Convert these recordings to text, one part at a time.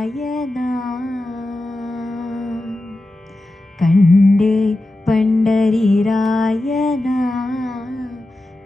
പണ്ടരിരായന കണ്ടേ പണ്ടരിരായനാ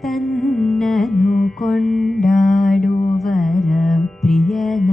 തന്നനു കൊണ്ടാടുവര പ്രിയന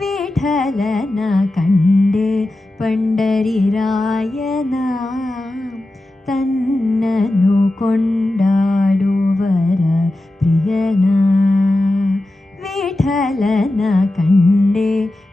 വിഠലന കണ്ടേ പണ്ടരിരായനാ തന്നനു കൊണ്ടാടുവര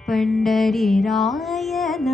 പണ്ടരിരായന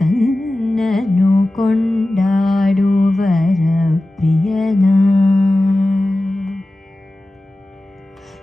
തന്നനു കൊണ്ടാടുവര പ്രിയന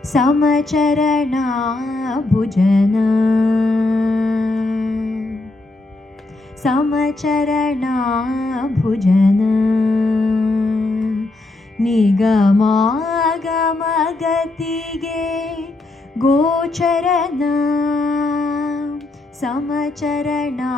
സമചരണ ഭുജന. സമചരണ ഭുജന. നിഗമാഗമഗതിಗೆ गोचरना समचरणा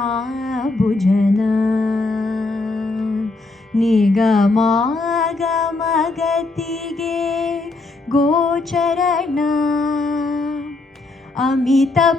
भुजना। निगमागमगतिगे गोचरणा अमितपराक्रमणा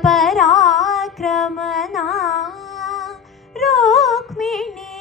रोक्मिणी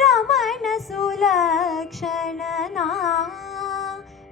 रमणसुलक्षणना।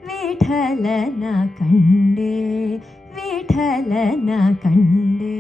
विठलनखण्डे വിഹലന കണ്ട്.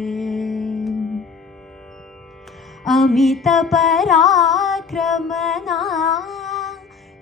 അമിത പരാക്രമന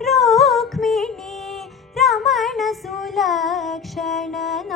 രോക്മിണി രമണ സുലക്ഷണന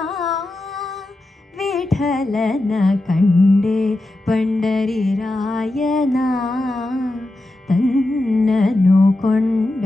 വിഠലന കണ്ട് പണ്ടരിരായന തന്നനു കൊണ്ട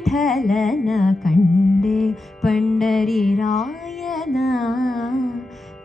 ವಿಠಲನ ಕಂಡೆ ಪಂಡರಿರಾಯನ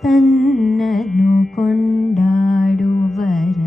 ತನ್ನನು ಕೊಂಡಾಡುವರ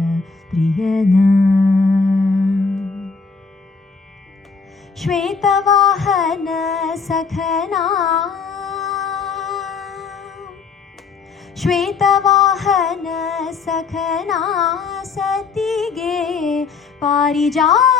ಪ್ರಿಯನ ಶ್ವೇತವಾಹನ ಸಖನಾ ಶ್ವೇತವಾಹನ ಸಖನಾ ಸತಿಗೆ ಪಾರಿಜಾತವ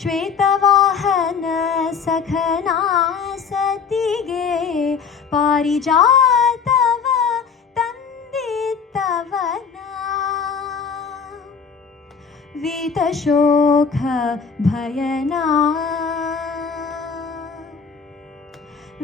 श्वेतवाहन सखना सति गे पारिजातव तन्दिवन वितशोकभना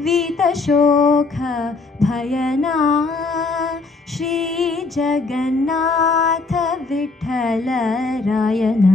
वितशोकभयना श्रीजगन्नाथ विठ्ठलरायना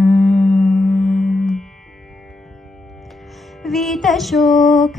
वितशोख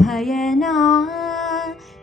भयना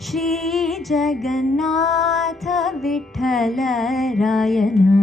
श्रीजगन्नाथ विठ्ठलरायना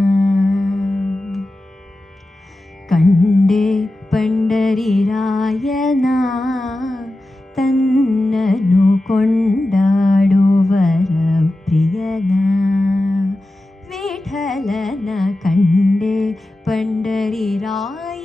कण्डे पण्डरिरायना तन्ननु कोण्डाडुवर प्रियना विठ्ठलन कण्डे पण्डरिराय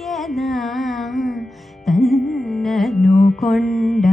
പണ്ടരിരായന തന്നനു കൊണ്ടാടുവര